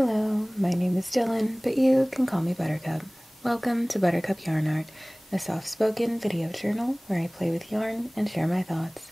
Hello, my name is Dylan, but you can call me Buttercup. Welcome to Buttercup Yarn Art, a soft-spoken video journal where I play with yarn and share my thoughts.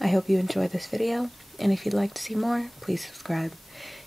I hope you enjoy this video, and if you'd like to see more, please subscribe.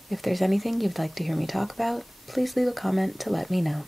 If there's anything you'd like to hear me talk about, please leave a comment to let me know.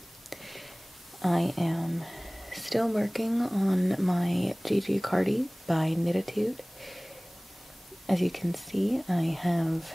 I am still working on my Jiji Cardi by Knitatude. As you can see, I have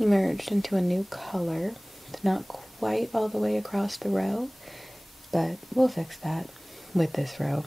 emerged into a new color. It's not quite all the way across the row, but we'll fix that with this row.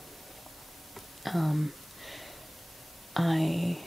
Um, I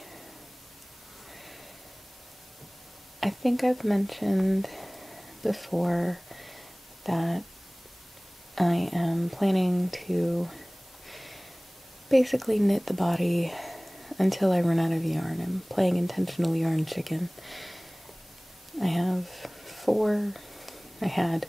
I think I've mentioned before that I am planning to basically knit the body until I run out of yarn. I'm playing intentional yarn chicken. I have four, I had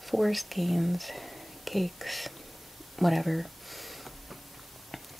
four skeins, cakes, whatever,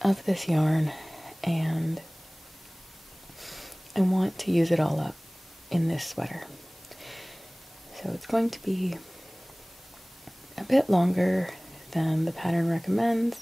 of this yarn, and I want to use it all up in this sweater. So it's going to be a bit longer than the pattern recommends,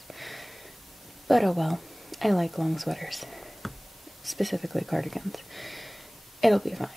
but oh well, I like long sweaters, specifically cardigans. It'll be fine.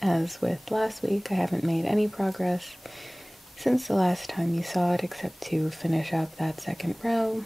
As with last week, I haven't made any progress since the last time you saw it except to finish up that second row.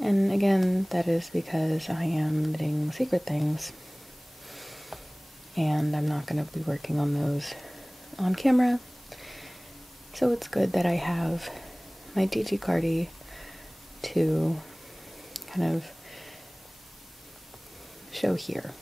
And again, that is because I am knitting secret things. And I'm not going to be working on those on camera. So it's good that I have my Jiji Cardi to kind of show here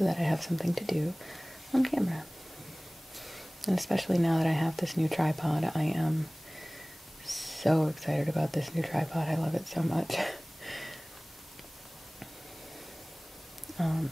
so that I have something to do on camera. And especially now that I have this new tripod, I am so excited about this new tripod. I love it so much. um,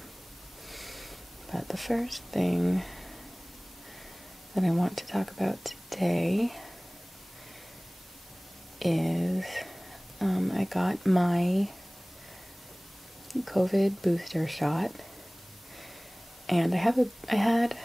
but the first thing that I want to talk about today is um, I got my COVID booster shot, and I have a I had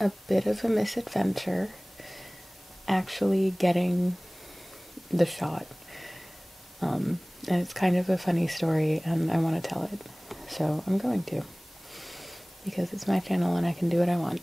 a bit of a misadventure actually getting the shot. Um, and it's kind of a funny story, and I want to tell it, so I'm going to because it's my channel and I can do what I want.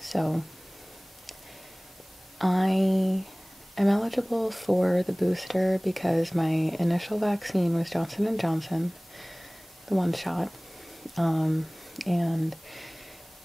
So I am eligible for the booster because my initial vaccine was Johnson & Johnson, the one shot. Um, and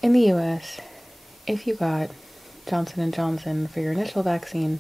in the US, if you got Johnson & Johnson for your initial vaccine,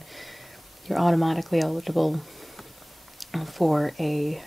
you're automatically eligible for a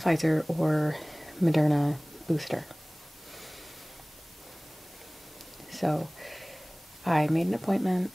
Pfizer or Moderna booster. So I made an appointment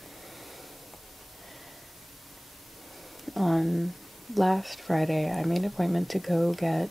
on last Friday, I made an appointment to go get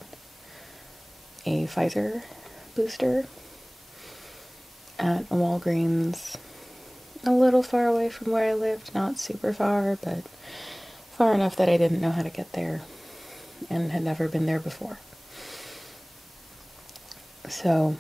a Pfizer booster at a Walgreens a little far away from where I lived, not super far, but far enough that I didn't know how to get there and had never been there before. So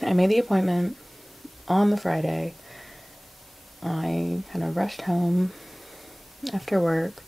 I made the appointment on the Friday. I kind of rushed home after work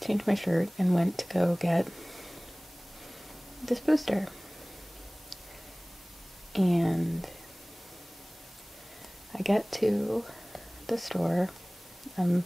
changed my shirt and went to go get this booster. And I get to the store um,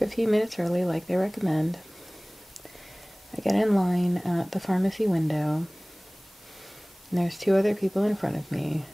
a few minutes early, like they recommend. I get in line at the pharmacy window, and there's two other people in front of me.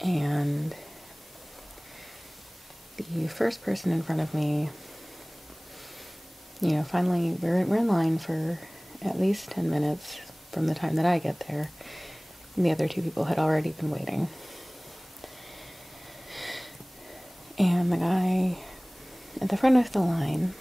And the first person in front of me you know, finally we're, we're in line for at least 10 minutes from the time that I get there. And the other two people had already been waiting. And the guy at the front of the line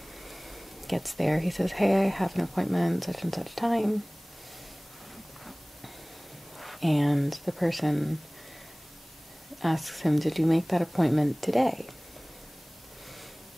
gets there. He says, Hey, I have an appointment such and such time. And the person asks him, Did you make that appointment today?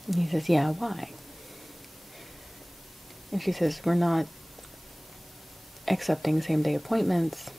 And he says, Yeah, why? And she says, We're not accepting same day appointments.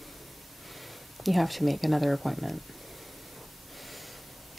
You have to make another appointment.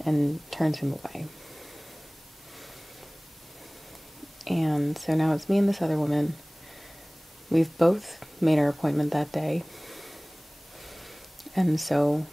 And turns him away. And so now it's me and this other woman. We've both made our appointment that day. And so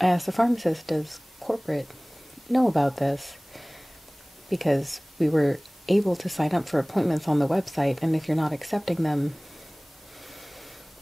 I asked the pharmacist, does corporate know about this? Because we were able to sign up for appointments on the website, and if you're not accepting them,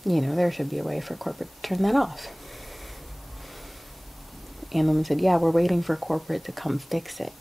you know, there should be a way for corporate to turn that off. And the woman said, Yeah, we're waiting for corporate to come fix it.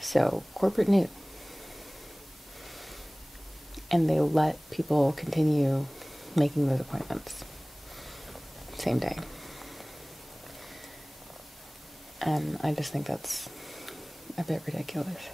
So, corporate knew. And they let people continue making those appointments. Same day. And I just think that's a bit ridiculous.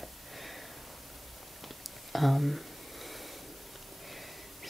Um,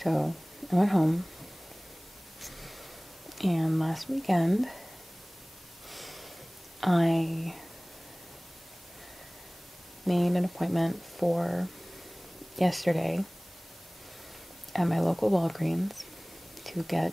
so I went home, and last weekend I made an appointment for yesterday at my local Walgreens to get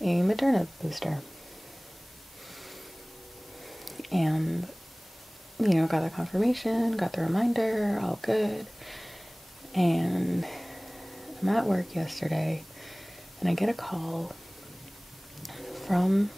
a Moderna booster. And, you know, got the confirmation, got the reminder, all good. And I'm at work yesterday and I get a call from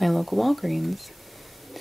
my local Walgreens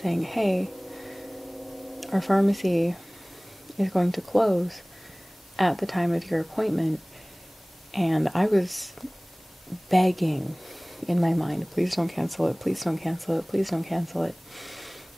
saying, hey, our pharmacy is going to close at the time of your appointment. And I was begging in my mind, please don't cancel it, please don't cancel it, please don't cancel it.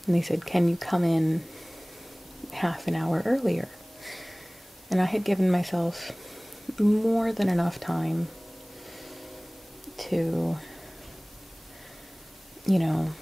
And they said, can you come in half an hour earlier? And I had given myself more than enough time to, you know,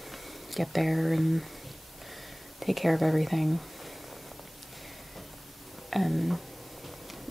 get there and take care of everything. And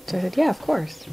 so I said, yeah, of course.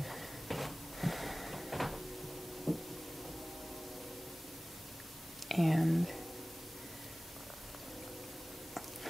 And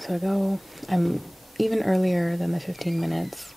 so I go, I'm even earlier than the 15 minutes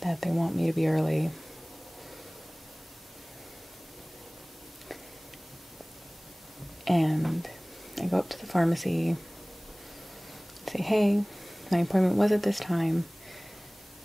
that they want me to be early. And I go up to the pharmacy, say, hey, my appointment was at this time.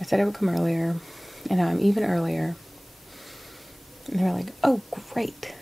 I said I would come earlier, and now I'm even earlier. And they're like, oh, great.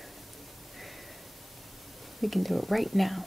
We can do it right now.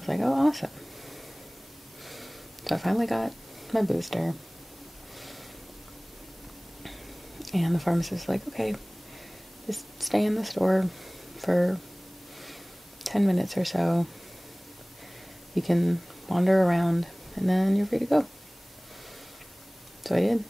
I was like, oh, awesome. So I finally got my booster. And the pharmacist was like, okay, just stay in the store for 10 minutes or so. You can wander around and then you're free to go. So I did.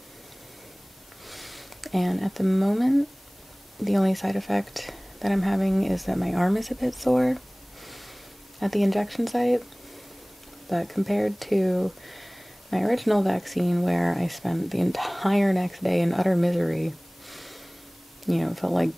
And at the moment, the only side effect that I'm having is that my arm is a bit sore at the injection site. But compared to my original vaccine, where I spent the entire next day in utter misery, you know, felt like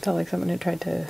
felt like someone had tried to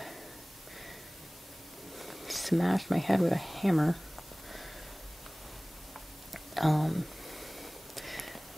smash my head with a hammer. Um,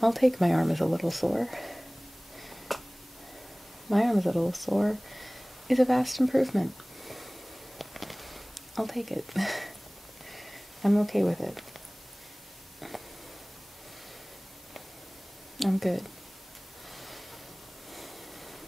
I'll take my arm is a little sore. My arm is a little sore is a vast improvement. I'll take it. I'm okay with it. I'm good.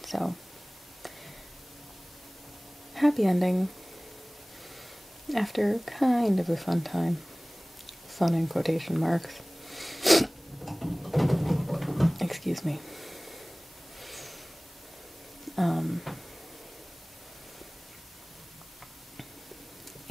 So, happy ending after kind of a fun time. Fun in quotation marks. Excuse me. Um,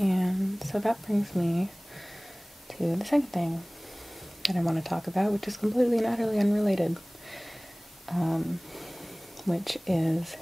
and so that brings me to the second thing that I want to talk about, which is completely and utterly unrelated, um, which is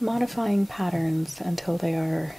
modifying patterns until they are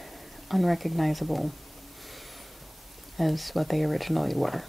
unrecognizable as what they originally were.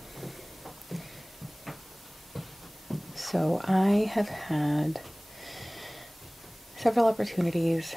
So I have had several opportunities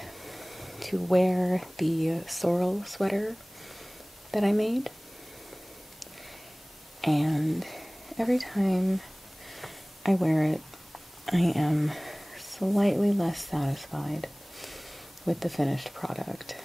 to wear the sorrel sweater that I made. And every time I wear it, I am slightly less satisfied with the finished product.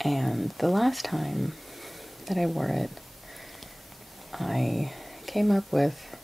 And the last time that I wore it, I came up with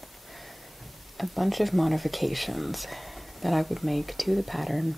a bunch of modifications that I would make to the pattern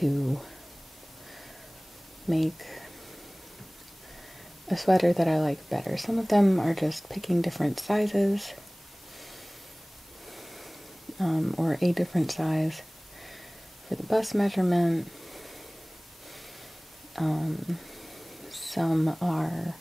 to make a sweater that I like better. Some of them are just picking different sizes um, or a different size for the bust measurement. Um, some are,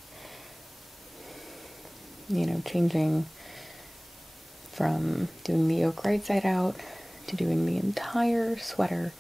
you know, changing from doing the yoke right side out to doing the entire sweater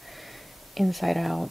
inside out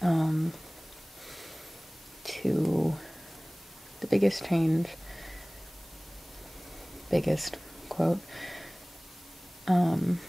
um, to the biggest change, biggest quote, um,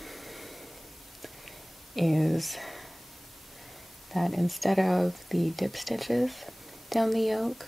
is that instead of the dip stitches down the yoke,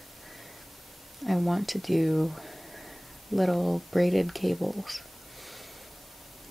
I want to do little braided cables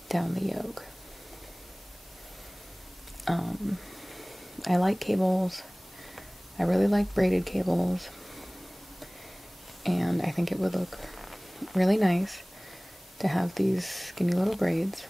down the yoke. Um, I like cables. I really like braided cables. And I think it would look really nice to have these skinny little braids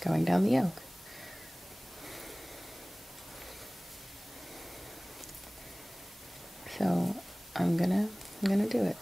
going down the yoke. So I'm gonna I'm gonna do it.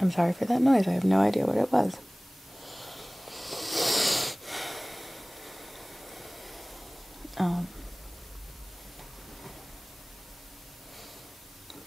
I'm sorry for that noise. I have no idea what it was. Um,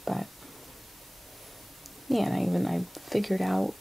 but yeah, and I even I figured out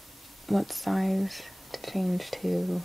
what size to change to.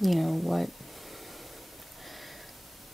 You know what?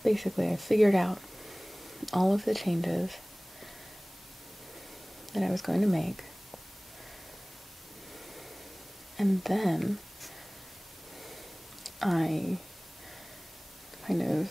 Basically, I figured out all of the changes that I was going to make. And then I kind of,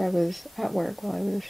I was at work while I was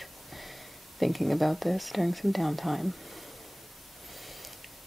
thinking about this during some downtime,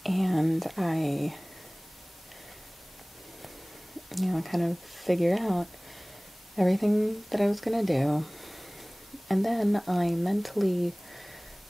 and I, you know, kind of figured out everything that I was going to do. And then I mentally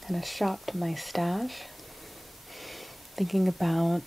kind of shopped my stash, thinking about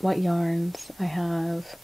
what yarns I have,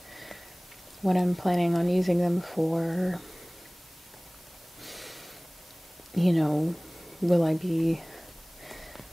what I'm planning on using them for. You know, will I be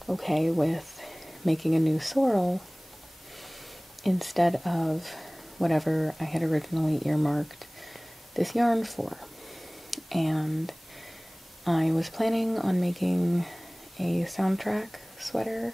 okay with making a new sorrel instead of whatever I had originally earmarked this yarn for? And I was planning on making a soundtrack sweater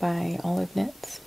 by Olive Knits.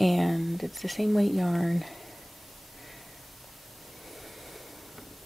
And it's the same weight yarn.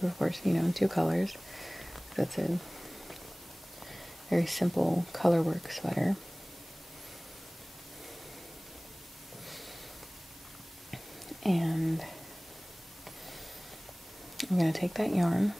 Of course, you know, in two colors. That's a very simple color work sweater. And I'm going to take that yarn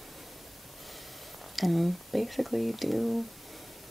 and basically do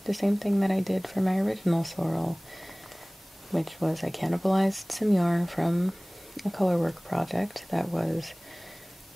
the same thing that I did for my original sorrel, which was I cannibalized some yarn from a colorwork project that was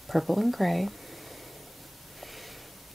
purple and gray,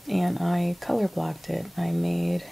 and I color blocked it. I made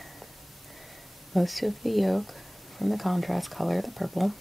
most of the yoke from the contrast color, the purple,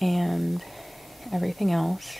and everything else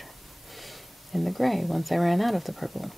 in the gray once I ran out of the purple.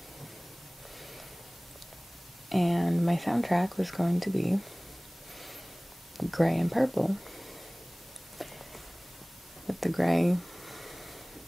And my soundtrack was going to be gray and purple, with the gray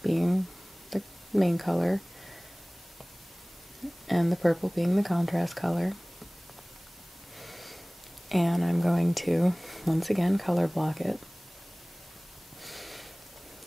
being the main color and the purple being the contrast color. And I'm going to, once again, color block it.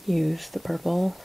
Use the purple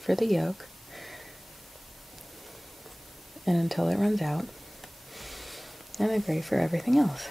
for the yoke and until it runs out, and the gray for everything else.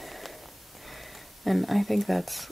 And I think that's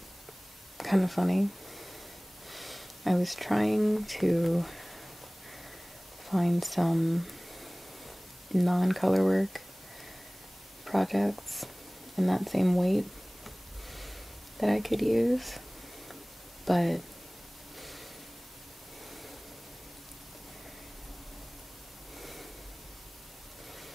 kind of funny I was trying to find some non-color work projects in that same weight that I could use, but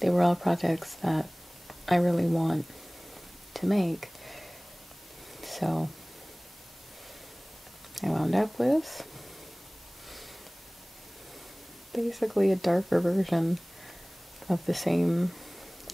they were all projects that I really want to make. So I wound up with basically a darker version of the same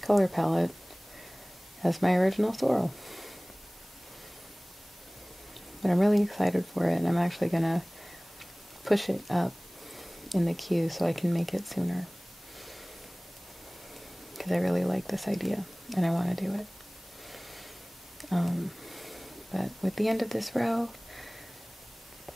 color palette as my original Sorrel. But I'm really excited for it and I'm actually going to push it up in the queue so I can make it sooner. Because I really like this idea and I want to do it. Um, but with the end of this row,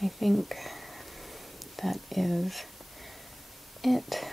I think that is it.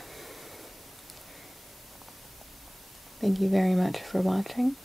Thank you very much for watching.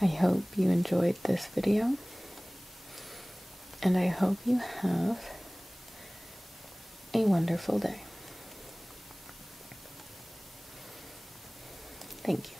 I hope you enjoyed this video. And I hope you have a wonderful day. Thank you.